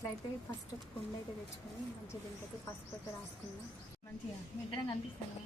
ఇట్లయితే ఫస్ట్ కుండ అయితే తెచ్చుకొని మంచిగా దీనికైతే పసుపు అయితే రాసుకుందాం మంచిగా మీ ఇద్దరం కనిపిస్తాను.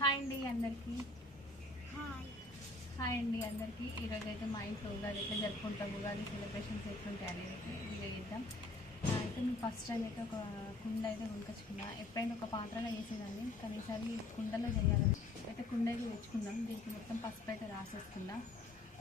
హాయ్ అండి అందరికీ. హాయ్. అండి అందరికీ. ఈరోజు అయితే మా ఇంట్లో ఉగాది అయితే జరుపుకుంటాం. ఉగాది సెలబ్రేషన్స్ ఎట్లుంటాయి అనేది అయితే వీడియో చేద్దాం. అయితే మేము ఫస్ట్ టైం అయితే ఒక కుండ అయితే కొనుకొచ్చుకున్నా. ఎప్పుడైనా ఒక పాత్రలో వేసేదాన్ని కానీ ఈసారి కుండలో చేయాలని. అయితే కుండ అయితే తెచ్చుకుందాం. దీనికి మొత్తం పసుపు అయితే రాసేసుకుందాం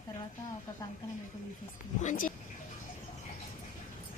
తర్వాత ఒక కంకణం అయితే తీసేసుకుందాం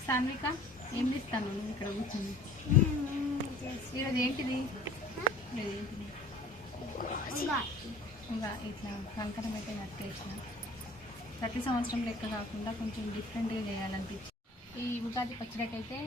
సాన్విక ఏం తీస్తాను? నువ్వు ఇక్కడ కూర్చొని. ఈరోజు ఏంటిది? ఇంకా ఇట్లా కంకణం అయితే కట్టేసిన. ప్రతి సంవత్సరం లెక్క కాకుండా కొంచెం డిఫరెంట్గా చేయాలనిపించి ఈ ఉగాది పచ్చడికి అయితే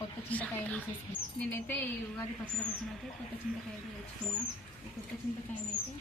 కొత్త చింతకాయ తీసేసుకున్నాను నేనైతే ఈ ఉగాది పచ్చడి కోసం అయితే కొత్త చింతకాయ తెచ్చుకున్నా ఈ కొత్త చింతకాయని అయితే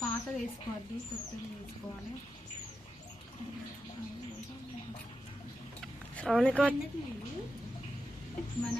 పాతది వేసుకోవద్దు కొత్తది వేసుకోవాలి. మన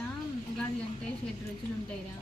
ఉగాది అంటే షెడ్ రుచులు ఉంటాయిరా.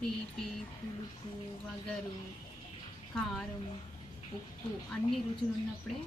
తీపి పులుపు వగరు కారం ఉప్పు అన్ని రుచులు ఉన్నప్పుడే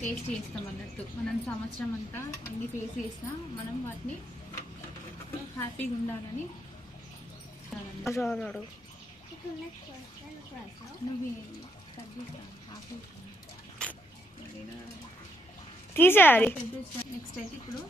టేస్ట్ చేస్తాం అన్నట్టు. మనం సంవత్సరం అంతా అన్ని టేస్ట్ చేసినా మనం వాటిని హ్యాపీగా ఉండాలని అన్నాడు నువ్వు కట్ చేస్తా ఆపేస్తా. తీసేయాలి. నెక్స్ట్ అయితే ఇప్పుడు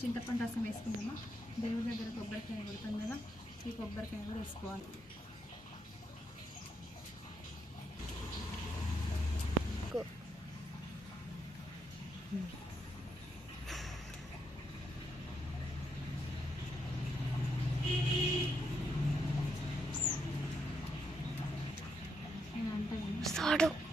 చింతపండు రసం వేసుకుందామా? దేవుడి దగ్గర కొబ్బరికాయ కొడతాం కదా ఈ కొబ్బరికాయ కూడా వేసుకోవాలి.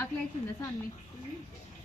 ఆకలి అవుతుందా సాన్వి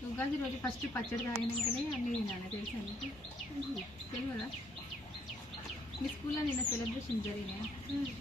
ఉగాది రోజు ఫస్ట్ పచ్చడి తాగినాకనే అన్నీ తినాలి తెలుసా నీకు? తెలియదా? మీ స్కూల్లో నిన్న సెలబ్రేషన్ జరిగినాయా?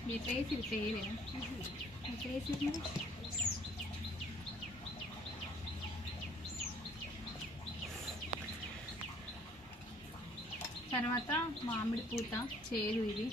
మీ ప్లేస్ ఇది మీ ప్లేస్ ఇది? తర్వాత మామిడి పూత చేదు ఇది.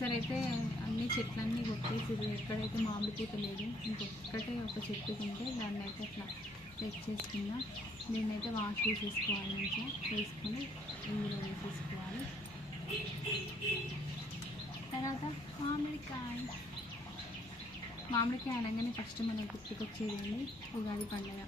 ఈసారి అయితే అన్ని చెట్లన్నీ కొట్టేసి ఎక్కడైతే మామిడి పూత లేదు ఇంకొక్కటే ఒక చెట్టు ఉంటే దాన్ని అయితే అట్లా తెచ్చేసుకున్నా దీన్ని అయితే వాష్ చేసేసుకోవాలి మంచిగా వేసుకొని ఇందులో వేసేసుకోవాలి. తర్వాత మామిడికాయ. మామిడికాయ అనగానే ఫస్ట్ మనం గుర్తుకొచ్చేది ఉగాది పండుగ.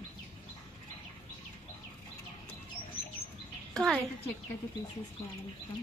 చెక్క అయితే తీసేసుకోవాలి మొత్తం.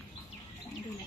అంటే ఇలా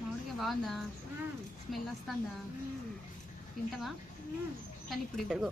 మామిడికాయ బాగుందా? స్మెల్ వస్తుందా? తింటావా? కానీ ఇప్పుడు ఇవ్వు.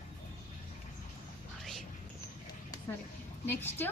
సరే. నెక్స్ట్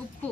ఉప్పు.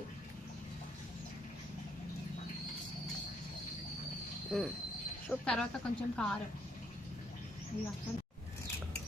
తర్వాత కొంచెం కారం.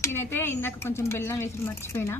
నేనైతే ఇందాక కొంచెం బెల్లం వేసి మర్చిపోయినా.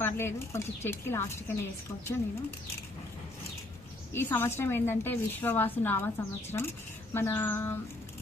పర్లేదు కొంచెం చెక్కి లాస్ట్కైనా వేసుకోవచ్చు నేను. ఈ సంవత్సరం ఏంటంటే విశ్వవాసు నామ సంవత్సరం. మన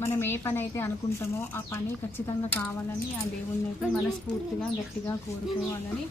మనం ఏ పని అయితే అనుకుంటామో ఆ పని ఖచ్చితంగా కావాలని ఆ దేవుణ్ణి అయితే మనస్ఫూర్తిగా గట్టిగా కోరుకోవాలని.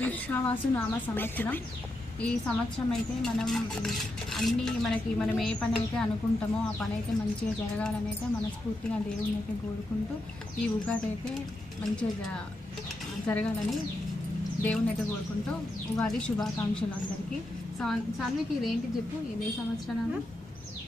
విశ్వవాసు నామ సంవత్సరం. ఈ సంవత్సరం అయితే మనం అన్నీ మనకి మనం ఏ పని అయితే అనుకుంటామో ఆ పని అయితే మంచిగా జరగాలని అయితే మనస్ఫూర్తిగా దేవుణ్ణి అయితే కోరుకుంటూ ఈ ఉగాది అయితే మంచిగా జ- జరగాలని దేవుని అయితే కోరుకుంటూ ఉగాది శుభాకాంక్షలు అందరికీ. సా- సాన్వికి ఇదేంటి చెప్పు? ఇదే సంవత్సరం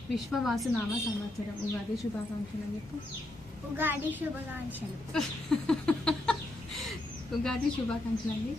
విశ్వవాసు నామ సంవత్సరం. ఉగాది శుభాకాంక్షలు అని చెప్పు. ఉగాది శుభాకాంక్షలు. ఉగాది శుభాకాంక్షలు అండి.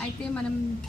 అయితే మనం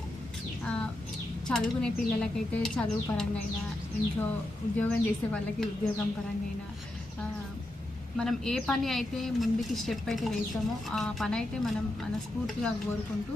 చదువుకునే పిల్లలకైతే చదువు పరంగా అయినా ఇంట్లో ఉద్యోగం చేసే వాళ్ళకి ఉద్యోగం పరంగా అయినా మనం ఏ పని అయితే ముందుకి స్టెప్ అయితే వేస్తామో ఆ పని అయితే మనం మనస్ఫూర్తిగా కోరుకుంటూ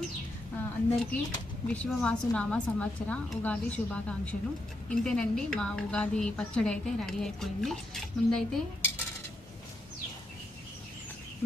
అందరికీ విశ్వవాసు నామ సంవత్సర ఉగాది శుభాకాంక్షలు. ఇంతేనండి మా ఉగాది పచ్చడి అయితే రెడీ అయిపోయింది. ముందైతే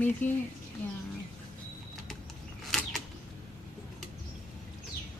మీకు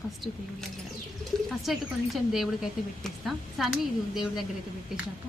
ఫస్ట్ దేవుడి దగ్గర ఫస్ట్ అయితే కొంచెం దేవుడికి అయితే పెట్టేస్తాం. సన్నీ ఇది దేవుడి దగ్గర అయితే పెట్టేసాక.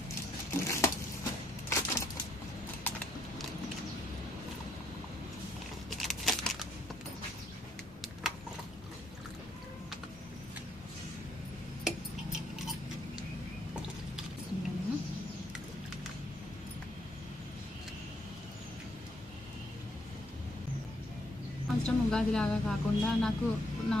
సంవత్సరం ఉగాది లాగా కాకుండా నాకు నా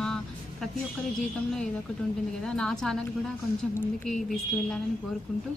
ప్రతి ఒక్కరి జీవితంలో ఏదో ఒకటి ఉంటుంది కదా నా ఛానల్ కూడా కొంచెం ముందుకి తీసుకువెళ్ళాలని కోరుకుంటూ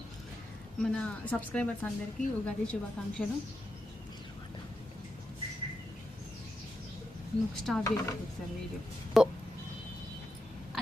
మన సబ్స్క్రైబర్స్ అందరికీ ఉగాది శుభాకాంక్షలు. Stop sir video.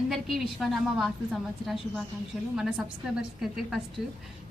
అందరికీ విశ్వనామ వాస్తు సంవత్సర శుభాకాంక్షలు. మన సబ్స్క్రైబర్స్కి అయితే ఫస్ట్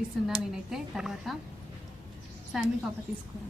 ఇస్తున్నా నేనైతే తర్వాత శాండీ పాప తీసుకురా.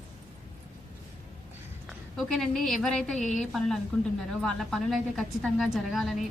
ఓకేనండి ఎవరైతే ఏ ఏ పనులు అనుకుంటున్నారో వాళ్ళ పనులు అయితే ఖచ్చితంగా జరగాలని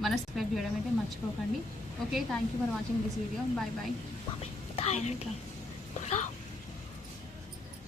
మన సబ్స్క్రైబ్ చేయడం అయితే మర్చిపోకండి. Okay thank you for watching this video bye bye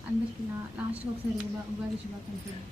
అందరికీ నా లాస్ట్ ఒకసారి ఉగా- ఉగాది శుభాకాంక్షలు.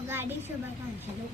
ఉగాది శుభాకాంక్షలు.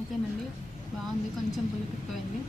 ఓకేనండి బాగుంది కొంచెం పులుపు ఎక్కువైంది.